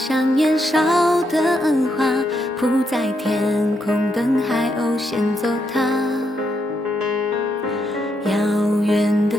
像年少的画铺在天空等海鸥衔走它。遥远的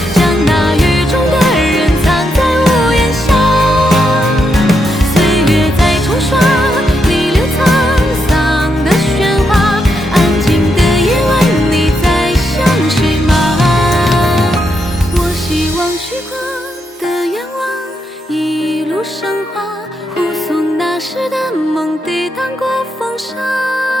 生花护送那时的梦抵挡过风沙。